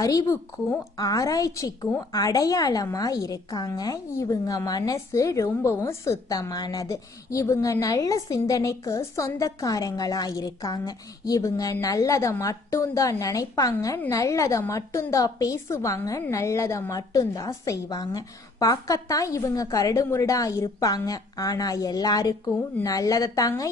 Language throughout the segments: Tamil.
அறிவுக்கும் ஆராய்ச்சிக்கும் அடையாளமா இருக்காங்க. இவங்க மனசு ரொம்பவும் சுத்தமானது. இவங்க நல்ல சிந்தனைக்கு சொந்தக்காரங்களா இருக்காங்க. இவங்க நல்லதை மட்டும்தான் நினைப்பாங்க. நல்லதை மட்டும்தான் பேசுவாங்க. நல்லதை மட்டும்தான் செய்வாங்க. பார்க்கத்தான் இவங்க கரடு முரடா இருப்பாங்க. ஆனா எல்லாருக்கும் நல்லதை தாங்க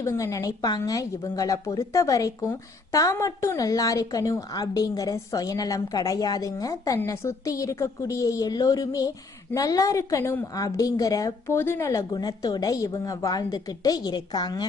இவங்க நினைப்பாங்க. இவங்கள பொறுத்த வரைக்கும் தான் மட்டும் நல்லா இருக்கணும் அப்படிங்கிற சுயநலம் கிடையாதுங்க தன்னை சுத்தி இருக்கக்கூடிய எல்லோருமே நல்லா இருக்கணும் அப்படிங்கிற பொதுநல குணத்தோட இவங்க வாழ்ந்துக்கிட்டு இருக்காங்க.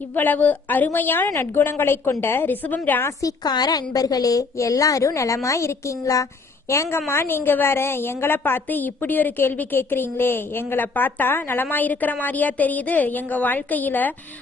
இவ்வளவு அருமையான நற்குணங்களை கொண்ட ரிசபம் ராசிக்கார அன்பர்களே எல்லாரும் நலமா இருக்கீங்களா ஏங்கம்மா நீங்க வேற எங்களை பார்த்து இப்படி ஒரு கேள்வி கேட்குறீங்களே. எங்களை பார்த்தா நலமா இருக்கிற மாதிரியா தெரியுது. எங்க வாழ்க்கையில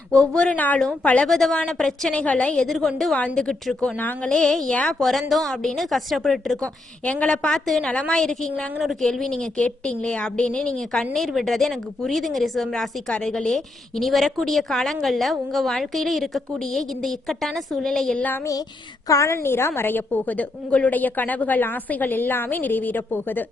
ஒவ்வொரு நாளும் பலவிதமான பிரச்சனைகளை எதிர்கொண்டு வாழ்ந்துகிட்டு இருக்கோம் நாங்களே ஏன் பிறந்தோம் அப்படின்னு கஷ்டப்பட்டுட்டு இருக்கோம் எங்களை பார்த்து நலமா இருக்கீங்களாங்கன்னு ஒரு கேள்வி நீங்க கேட்டீங்களே அப்படின்னு நீங்க கண்ணீர் விடுறது எனக்கு புரியுதுங்க ரிசவம் ராசிக்காரர்களே. இனி வரக்கூடிய காலங்கள்ல உங்க வாழ்க்கையில இருக்கக்கூடிய இந்த இக்கட்டான சூழ்நிலை எல்லாமே காணல் நீரா மறைய போகுது உங்களுடைய கனவுகள் ஆசைகள் எல்லாமே நிறைவேறப் போகுது.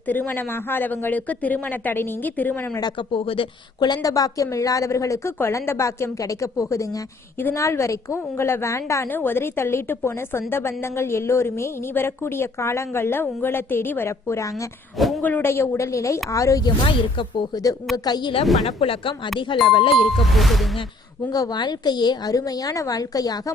திருமணமாகாதவங்களுக்கு திருமண தடை நீங்கி திருமணம் நடக்க போகுது. குழந்தை பாக்கியம் இல்லாதவர்களுக்கு குழந்தை பாக்கியம் கிடைக்க போகுதுங்க. இது நாள் வரைக்கும் உங்களை வேண்டான்னு உதறி தள்ளிட்டு போன சொந்த பந்தங்கள் எல்லோருமே இனி வரக்கூடிய காலங்களில் உங்களை தேடி வரப்போறாங்க உங்களுடைய உடல்நிலை ஆரோக்கியமா இருக்க போகுது. உங்க கையில பணப்புழக்கம் அதிக லெவல்ல இருக்க போகுதுங்க. உங்க வாழ்க்கையே அருமையான வாழ்க்கையாக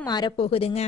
மாறப்போகுதுங்க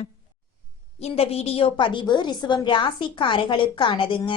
இந்த வீடியோ பதிவு ரிசுவம் ராசிக்காரர்களுக்கானதுங்க.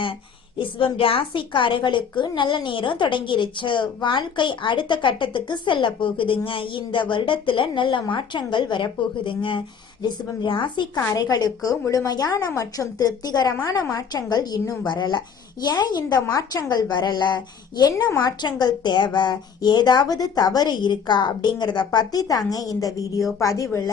இஸ்வம் ராசிக்காரர்களுக்கு நல்ல நேரம் தொடங்கிருச்சு. வாழ்க்கை அடுத்த கட்டத்துக்கு செல்ல போகுதுங்க. இந்த வருடத்துல நல்ல மாற்றங்கள் வரப்போகுதுங்க. ரிசுவம் ராசிக்காரர்களுக்கு முழுமையான மற்றும் திருப்திகரமான மாற்றங்கள் இன்னும் வரல. ஏன் இந்த மாற்றங்கள் வரல? என்ன மாற்றங்கள் தேவை? ஏதாவது தவறு இருக்கா? அப்படிங்கிறத பத்தி தாங்க இந்த வீடியோ பதிவுல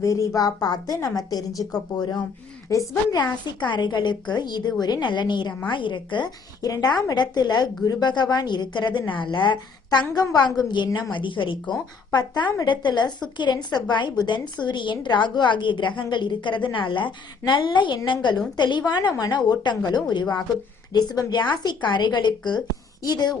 விரிவா பார்த்து நம்ம தெரிஞ்சுக்க போறோம். ரிஸ்வம் ராசிக்காரர்களுக்கு இது ஒரு நல்ல நேரமா இருக்கு. இரண்டாம் இடத்துல குரு பகவான் இருக்கிறதுனால தங்கம் வாங்கும் எண்ணம் அதிகரிக்கும். பத்தாம் இடத்துல சுக்கிரன் செவ்வாய் புதன் சூரியன் ராகு ஆகிய கிரகங்கள் இருக்கிறதுனால நல்ல எண்ணங்களும் தெளிவான மன ஓட்டங்களும் உருவாகும். ரிசபம் ராசிக்காரைகளுக்கு இது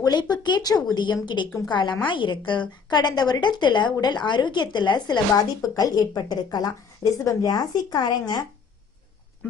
உழைப்புக்கேற்ற ஊதியம் கிடைக்கும் காலமா இருக்கு. கடந்த வருடத்துல உடல் ஆரோக்கியத்துல சில பாதிப்புகள் ஏற்பட்டிருக்கலாம். ரிசபம் ராசிக்காரங்க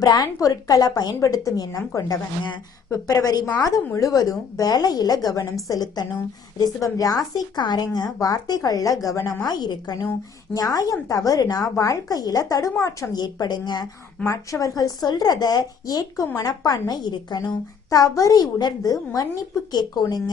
பிராண்ட் பொருட்களை பயன்படுத்தும் எண்ணம் கொண்டவங்க. பிப்ரவரி மாதம் முழுவதும் வேலையில கவனம் செலுத்தணும். ரிசவம் ராசிக்காரங்க வார்த்தைகள்ல கவனமா இருக்கணும். நியாயம் தவறுனா வாழ்க்கையில தடுமாற்றம் ஏற்படுங்க. மற்றவர்கள் சொல்றத ஏற்கும் மனப்பான்மை இருக்கணும். தவறை உணர்ந்து மன்னிப்பு கேட்கணுங்க.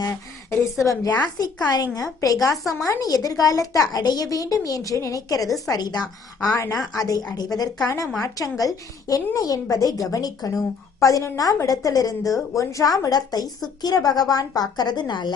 ரிசவம் ராசிக்காரங்க பிரகாசமான எதிர்காலத்தை அடைய வேண்டும் என்று நினைக்கிறது சரிதான். ஆனா அதை அடைவதற்கான மாற்றங்கள் என்ன என்பதை கவனிக்கணும். பதினொன்னாம் இடத்திலிருந்து ஒன்றாம் இடத்தை சுக்கிர பகவான் பார்க்கறதுனால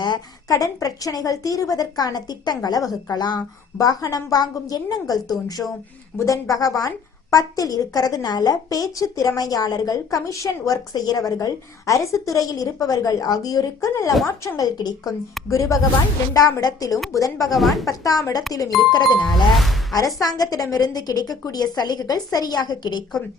கடன் பிரச்சனைகள் தீருவதற்கான திட்டங்களை வகுக்கலாம். வாகனம் வாங்கும் எண்ணங்கள் தோன்றும். புதன் பகவான் பத்தில் இருக்கிறதுனால பேச்சு திறமையாளர்கள் கமிஷன் ஒர்க் செய்கிறவர்கள் அரசு துறையில் இருப்பவர்கள் ஆகியோருக்கு நல்ல மாற்றங்கள் கிடைக்கும். குரு பகவான் இரண்டாம் இடத்திலும் புதன் பகவான் பத்தாம் இடத்திலும் இருக்கிறதுனால அரசாங்கத்திடமிருந்து கிடைக்கக்கூடிய சலுகைகள் சரியாக கிடைக்கும்.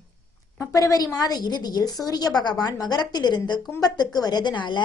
பிப்ரவரி மாத இறுதியில் சூரிய பகவான் மகரத்திலிருந்து கும்பத்துக்கு வரதுனால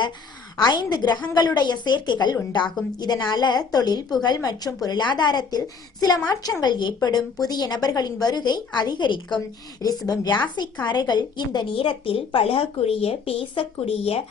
ஐந்து கிரகங்களுடைய சேர்க்கைகள் உண்டாகும். இதனால தொழில் புகழ் மற்றும் பொருளாதாரத்தில் சில மாற்றங்கள் ஏற்படும். புதிய நபர்களின் வருகை அதிகரிக்கும். ரிஷபம் ராசிக்காரர்கள் இந்த நேரத்தில் பழகக்கூடிய பேசக்கூடிய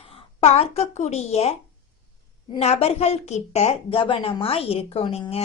பார்க்கக்கூடிய நபர்கள் கிட்ட கவனமா இருக்கணுங்க.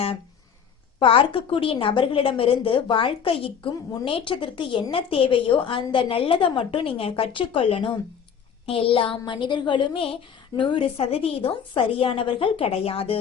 பார்க்கக்கூடிய நபர்களிடமிருந்து வாழ்க்கைக்கும் முன்னேற்றத்திற்கு என்ன தேவையோ அந்த நல்லதை மட்டும் நீங்கள் கற்றுக்கொள்ளணும். எல்லா மனிதர்களுமே நூறு சதவீதம் சரியானவர்கள் கிடையாது.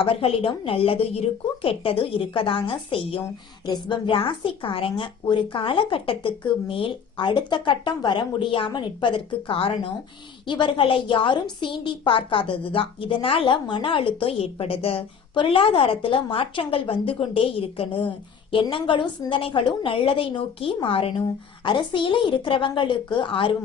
அவர்களிடம் நல்லது இருக்கும் கெட்டது இருக்கதாங்க செய்யும். ரிஷபம் ராசிக்காரங்க ஒரு காலகட்டத்துக்கு மேல் அடுத்த கட்டம் வர முடியாம நிற்பதற்கு காரணம் இவர்களை யாரும் சீண்டி பார்க்காததுதான். இதனால மன அழுத்தம் ஏற்படுது. பொருளாதாரத்துல மாற்றங்கள் வந்து கொண்டே இருக்கணும். எண்ணங்களும் சிந்தனைகளும் நல்லதை நோக்கி மாறணும். அரசியல இருக்கிறவங்களுக்கு ஆர்வம்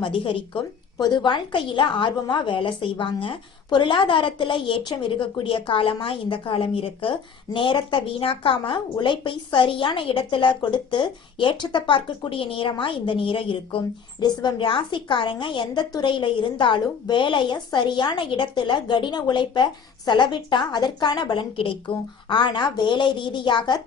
அதிகரிக்கும். பொது வாழ்க்கையில ஆர்வமா வேலை செய்வாங்க. பொருளாதாரத்துல ஏற்றம் இருக்கக்கூடிய காலமா இந்த காலம் இருக்கு. நேரத்தை வீணாக்காம உழைப்பை சரியான இடத்துல கொடுத்து ஏற்றத்தை பார்க்கக்கூடிய நேரமா இந்த நேரம் இருக்கும். ரிசவம் ராசிக்காரங்க எந்த துறையில இருந்தாலும் வேலைய சரியான இடத்துல கடின உழைப்ப செலவிட்டா அதற்கான பலன் கிடைக்கும். ஆனா வேலை ரீதியாக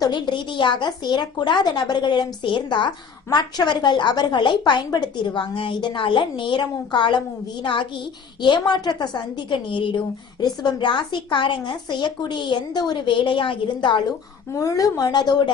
தொழில் ரீதியாக சேரக்கூடாத நபர்களிடம் சேர்ந்தா மற்றவர்கள் அவர்களை பயன்படுத்திடுவாங்க. இதனால நேரமும் காலமும் வீணாகி ஏமாற்றத்தை சந்திக்க நேரிடும் ரிஷபம் ராசிக்காரங்க செய்யக்கூடிய எந்த ஒரு வேலையா இருந்தாலும் முழு மனதோட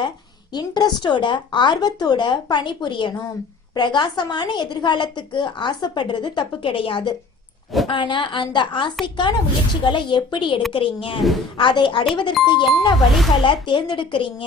இன்ட்ரெஸ்டோட ஆர்வத்தோட பணிபுரியணும். பிரகாசமான எதிர்காலத்துக்கு ஆசைப்படுறது தப்பு கிடையாது. ஆனா அந்த ஆசைக்கான முயற்சிகளை எப்படி எடுக்கிறீங்க? அதை அடைவதற்கு என்ன வழிகளை தேர்ந்தெடுக்கிறீங்க?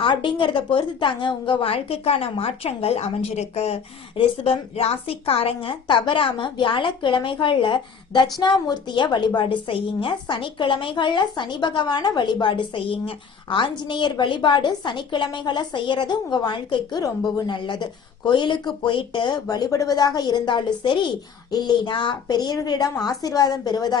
அப்படிங்கிறத பொறுத்து தாங்க உங்க வாழ்க்கைக்கான மாற்றங்கள் அமைஞ்சிருக்கு. ரிசபம் ராசிக்காரங்க தவறாம வியாழக்கிழமைகள்ல தட்சிணாமூர்த்திய வழிபாடு செய்யுங்க. சனிக்கிழமைகள்ல சனி பகவான வழிபாடு செய்யுங்க. ஆஞ்சநேயர் வழிபாடு சனிக்கிழமைகளை செய்யறது உங்க வாழ்க்கைக்கு ரொம்பவும் நல்லது. கோயிலுக்கு போயிட்டு வழிபடுவதாக இருந்தாலும் சரி இல்லைனா பெரியவர்களிடம் ஆசீர்வாதம் பெறுவதா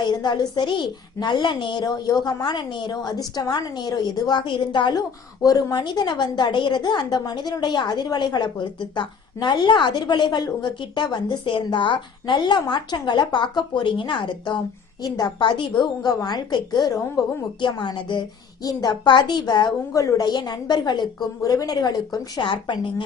இருந்தாலும் சரி நல்ல நேரம் யோகமான நேரம் அதிர்ஷ்டமான நேரம் எதுவாக இருந்தாலும் ஒரு மனிதனை வந்து அடையிறது அந்த மனிதனுடைய அதிர்வலைகளை பொறுத்து தான் நல்ல அதிர்வலைகள் உங்ககிட்ட வந்து சேர்ந்தா நல்ல மாற்றங்களை பார்க்க போறீங்கன்னு அர்த்தம். இந்த பதிவு உங்க வாழ்க்கைக்கு ரொம்பவும் முக்கியமானது. இந்த பதிவை உங்களுடைய நண்பர்களுக்கும் உறவினர்களுக்கும் ஷேர் பண்ணுங்க.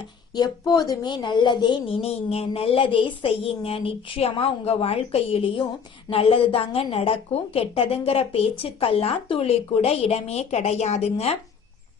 எப்போதுமே நல்லதே நினைங்க நல்லதே செய்யுங்க. நிச்சயமா உங்க வாழ்க்கையிலையும் நல்லது தாங்க நடக்கும். கெட்டதுங்கிற பேச்சுக்கெல்லாம் துளி கூட இடமே கிடையாதுங்க.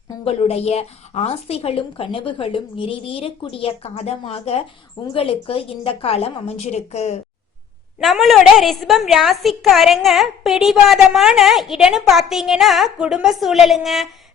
உங்களுடைய ஆசைகளும் கனவுகளும் நிறைவேறக்கூடிய காலமாக உங்களுக்கு இந்த காலம் அமைஞ்சிருக்கு. நம்மளோட ரிஷபம் ராசிக்காரங்க பிடிவாதமான இடம்னு பார்த்தீங்கன்னா குடும்ப சூழலுங்க.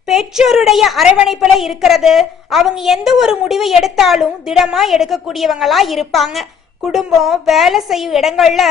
பெற்றோருடைய அரவணைப்புல இருக்கிறது. அவங்க எந்த ஒரு முடிவை எடுத்தாலும் திடமா எடுக்கக்கூடியவங்களா இருப்பாங்க. குடும்பம் வேலை செய்யும் இடங்கள்ல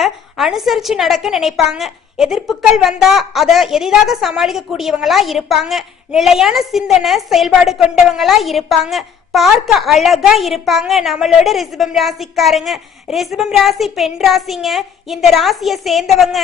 அனுசரிச்சு நடக்க நினைப்பாங்க. எதிர்ப்புகள் வந்தா அதை எளிதாக சமாளிக்கக்கூடியவங்களா இருப்பாங்க. நிலையான சிந்தனை செயல்பாடு கொண்டவங்களா இருப்பாங்க. பார்க்க அழகா இருப்பாங்க. நம்மளோட ரிசபம் ராசிக்காரங்க. ரிசபம் ராசி பெண் ராசிங்க. இந்த ராசியை சேர்ந்தவங்க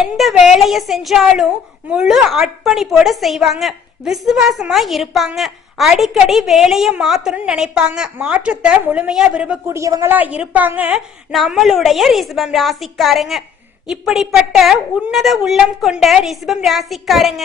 எந்த வேலையை செஞ்சாலும் முழு அர்ப்பணிப்போட செய்வாங்க. விசுவாசமா இருப்பாங்க. அடிக்கடி வேலையை மாத்தணும்னு நினைப்பாங்க. மாற்றத்தை முழுமையா விரும்பக்கூடியவங்களா இருப்பாங்க நம்மளுடைய ரிசபம் ராசிக்காரங்க. இப்படிப்பட்ட உன்னத உள்ளம் கொண்ட ரிஷபம் ராசிக்காரங்க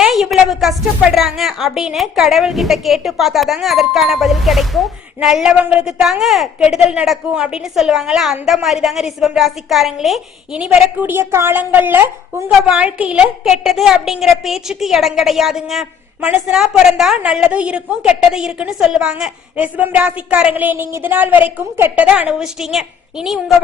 ஏன் இவ்வளவு கஷ்டப்படுறாங்க அப்படின்னு கடவுள்கிட்ட கேட்டு பார்த்தாதாங்க அதற்கான பதில் கிடைக்கும். நல்லவங்களுக்கு தாங்க கெடுதல் நடக்கும் அப்படின்னு சொல்லுவாங்கல்ல அந்த மாதிரி தாங்க ரிஷபம் ராசிக்காரங்களே. இனி வரக்கூடிய காலங்கள்ல உங்க வாழ்க்கையில கெட்டது அப்படிங்கிற பேச்சுக்கு இடம் கிடையாதுங்க. மனுஷனா பிறந்தா நல்லதும் இருக்கும் கெட்டதும் இருக்குன்னு சொல்லுவாங்க. ரிஷபம் ராசிக்காரங்களே நீங்க இது நாள் வரைக்கும் கெட்டதை அனுபவிச்சிட்டீங்க. இனி உங்க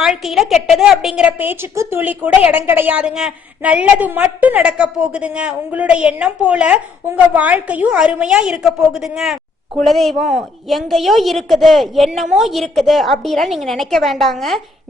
வாழ்க்கையில கெட்டது அப்படிங்கிற பேச்சுக்கு துளி கூட இடம் கிடையாதுங்க. நல்லது மட்டும் நடக்க போகுதுங்க. உங்களோட எண்ணம் போல உங்க வாழ்க்கையும் அருமையா இருக்க போகுதுங்க. குலதெய்வம் எங்கேயோ இருக்குது என்னமோ இருக்குது அப்படிலாம் நீங்கள் நினைக்க வேண்டாங்க.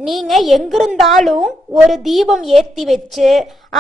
நீங்கள் எங்கிருந்தாலும் ஒரு தீபம் ஏற்றி வச்சு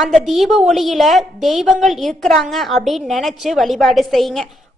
அந்த தீப ஒளியில் தெய்வங்கள் இருக்கிறாங்க அப்படின்னு நினச்சி வழிபாடு செய்யுங்க.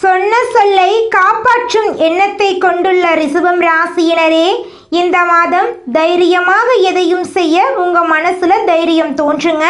சொன்ன சொல்லை காப்பாற்றும் எண்ணத்தை கொண்டுள்ள ரிசபம் ராசியினரே இந்த மாதம் தைரியமாக எதையும் செய்ய உங்க மனசுல தைரியம் தோன்றுங்க.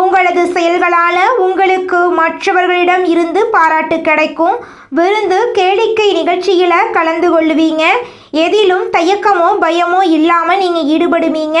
உங்களது செயல்களால உங்களுக்கு மற்றவர்களிடம் இருந்து பாராட்டு கிடைக்கும். விருந்து கேளிக்கை நிகழ்ச்சியில கலந்து கொள்ளுவீங்க எதிலும் தயக்கமோ பயமோ இல்லாம நீங்க ஈடுபடுவீங்க.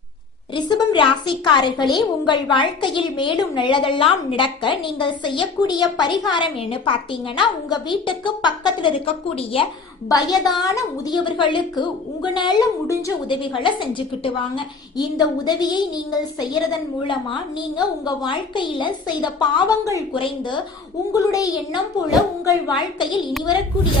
ரிசபம் ராசிக்காரர்களே உங்கள் வாழ்க்கையில் மேலும் நல்லதெல்லாம் நடக்க நீங்கள் செய்யக்கூடிய பரிகாரம் என்ன பார்த்தீங்கன்னா உங்க வீட்டுக்கு பக்கத்தில் இருக்கக்கூடிய வயதான முதியவர்களுக்கு உங்களால முடிஞ்ச உதவிகளை செஞ்சுக்கிட்டு வாங்க. இந்த உதவியை நீங்கள் செய்யறதன் மூலமா நீங்க உங்க வாழ்க்கையில செய்த பாவங்கள் குறைந்து உங்களுடைய எண்ணம் போல உங்கள் வாழ்க்கையில் இனி வரக்கூடிய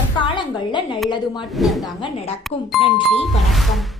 காலங்கள்ல நல்லது மட்டும்தாங்க நடக்கும். நன்றி வணக்கம்.